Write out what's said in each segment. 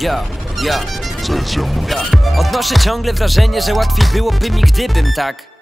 Ja, ja, yo. Odnoszę ciągle wrażenie, że łatwiej byłoby mi gdybym tak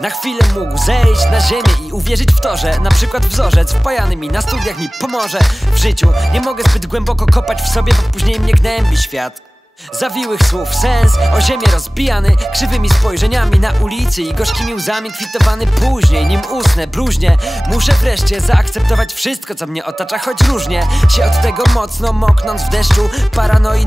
na chwilę mógł zejść na ziemię i uwierzyć w to, że na przykład wzorzec wpajany mi na studiach mi pomoże w życiu. Nie mogę zbyt głęboko kopać w sobie, bo później mnie gnębi świat. Zawiłych słów sens, o ziemię rozbijany Krzywymi spojrzeniami na ulicy i gorzkimi łzami kwitowany później Nim usnę, bluźnie, muszę wreszcie zaakceptować wszystko co mnie otacza Choć różnie się od tego mocno moknąc w deszczu. Paranoi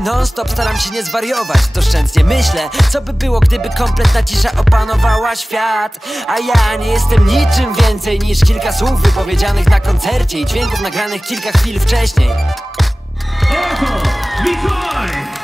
non stop staram się nie zwariować To szczęście. Myślę, co by było gdyby kompletna cisza opanowała świat. A ja nie jestem niczym więcej niż kilka słów wypowiedzianych na koncercie I dźwięków nagranych kilka chwil wcześniej. Oto Mikołaj!